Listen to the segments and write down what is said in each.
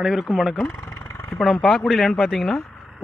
அனைவருக்கும் வணக்கம். இப்போ நம்ம பார்க்கக்கூடிய லேண்ட் பார்த்தீங்கன்னா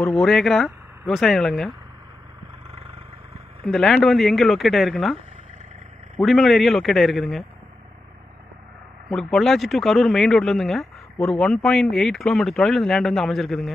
ஒரு ஒரு ஏக்கரா விவசாய நிலங்க. இந்த லேண்ட் வந்து எங்கே லொக்கேட் ஆகிருக்குன்னா உடிமங்கல் ஏரியா லொக்கேட் ஆகிருக்குதுங்க உங்களுக்கு பொள்ளாச்சி டு கரூர் மெயின் ரோட்லேருந்துங்க ஒரு ஒன் பாயிண்ட் எயிட் கிலோமீட்டர் தொலைவில் இந்த லேண்ட் வந்து அமைஞ்சிருக்குதுங்க.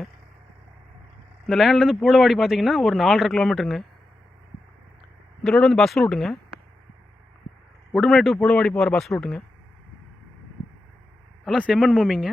இந்த லேண்ட்லேருந்து பூலவாடி பார்த்தீங்கன்னா ஒரு நாலரை கிலோமீட்டருங்க இந்த ரோடு வந்து பஸ் ரூட்டுங்க உடுமலை டு பூலவாடி போகிற பஸ் ரூட்டுங்க நல்லா செம்மண் பூமிங்க.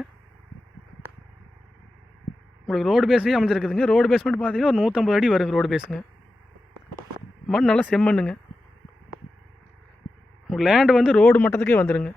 உங்களுக்கு ரோடு பேஸ்லேயே அமைஞ்சிருக்குதுங்க. ரோடு பேஸ்மெண்ட் பார்த்தீங்கன்னா ஒரு நூற்றம்பது அடி வருங்க ரோடு பேஸுங்க மண் நல்லா செம்மண்ணுங்க. உங்களுக்கு லேண்டு வந்து ரோடு மட்டத்துக்கே வந்துடுங்க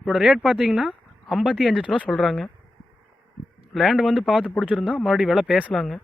இதோட ரேட் பார்த்தீங்கன்னா ஐம்பத்தி அஞ்சு ரூபா சொல்கிறாங்க லேண்டு வந்து பார்த்து பிடிச்சிருந்தா மறுபடியும் விலை பேசலாங்க.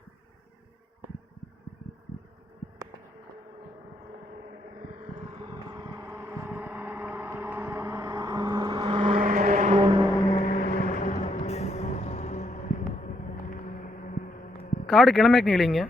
காடு கிழமைக்கு நிலைங்க.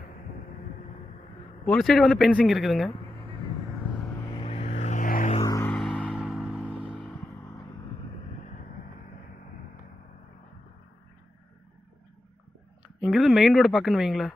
ஒரு சைடு வந்து பென்சிங் இருக்குதுங்க. இங்கிருந்து மெயின் ரோடு பக்கம்னு வைங்களேன்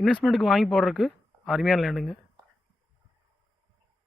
இன்வெஸ்ட்மெண்ட்டுக்கு வாங்கி போடுறதுக்கு அருமையான லேண்டுங்க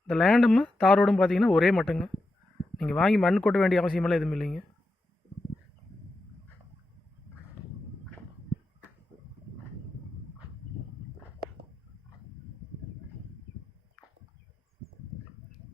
இந்த லேண்டும் தார் ரோடும் பார்த்தீங்கன்னா ஒரே மட்டங்க. நீங்கள் வாங்கி மண் கொட்ட வேண்டிய அவசியமெல்லாம் எதுவும் இல்லைங்க.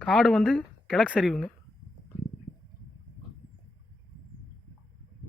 காடு வந்து கிழக்கு சரிவுங்க.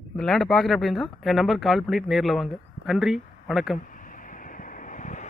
இந்த லேண்டை பார்க்குற அப்படின்னா என் நம்பருக்கு கால் பண்ணிவிட்டு நேரில் வாங்க. நன்றி வணக்கம்.